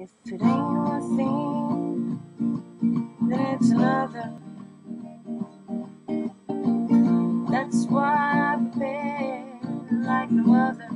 If ain't one thing, then it's another. That's why I prepare like no other.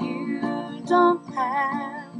You don't have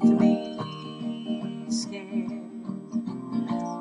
to be scared.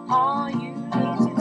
All you need to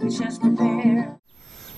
do is just prepare.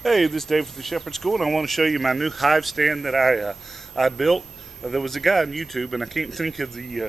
Hey, this is Dave with the Shepherd School, and I want to show you my new hive stand that I uh, I built. Uh, there was a guy on YouTube, and I can't think of the uh,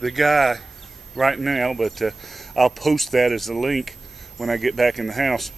the guy right now, but uh, I'll post that as a link when I get back in the house.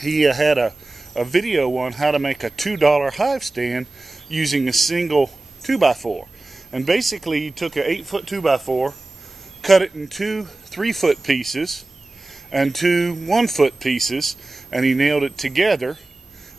He uh, had a, a video on how to make a $2 hive stand using a single 2x4. And basically, he took an 8 foot 2x4, cut it in two 3 foot pieces, and two one foot pieces, and he nailed it together,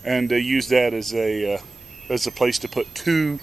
and uh, used that as a uh, as a place to put two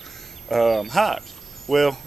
um, hives. Well,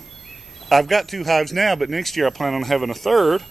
I've got two hives now, but next year I plan on having a third,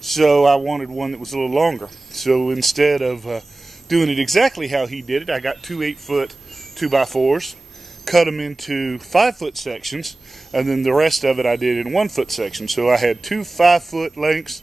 so I wanted one that was a little longer. So instead of uh, doing it exactly how he did it, I got two eight foot two by fours, cut them into five foot sections, and then the rest of it I did in one foot sections. So I had two five foot lengths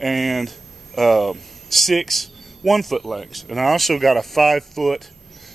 and uh, six one foot lengths. And I also got a five foot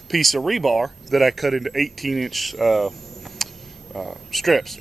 piece of rebar that I cut into 18 inch uh, uh, strips.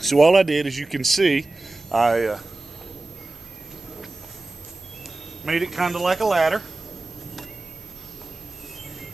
So all I did, as you can see, I uh, made it kind of like a ladder.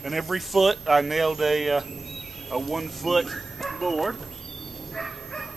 And every foot I nailed a, uh, a one foot board.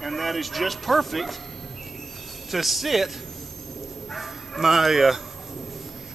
And that is just perfect to sit my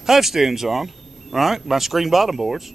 hive stands on, right? My screen bottom boards.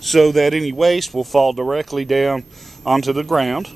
So that any waste will fall directly down onto the ground.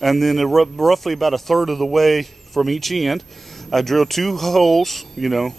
And then roughly about a third of the way from each end, I drill two holes, you know,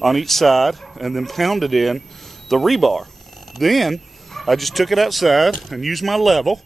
on each side and then pounded in the rebar. Then I just took it outside and used my level,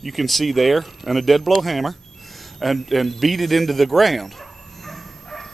you can see there, and a dead blow hammer, and, and beat it into the ground.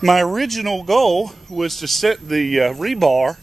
My original goal was to set the uh, rebar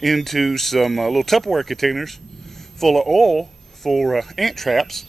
into some uh, little Tupperware containers full of oil for uh, ant traps,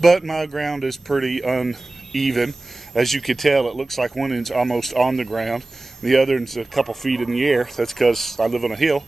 but my ground is pretty uneven. As you can tell, it looks like one end's almost on the ground, the other end's a couple feet in the air. That's because I live on a hill.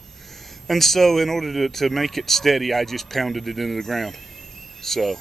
And so, in order to, to make it steady, I just pounded it into the ground. So,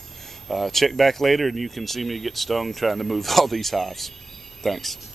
uh, check back later and you can see me get stung trying to move all these hives. Thanks.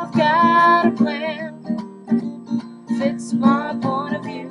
I've got a plan, fits my point of view.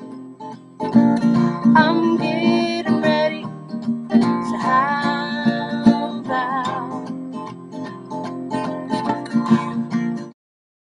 I'm getting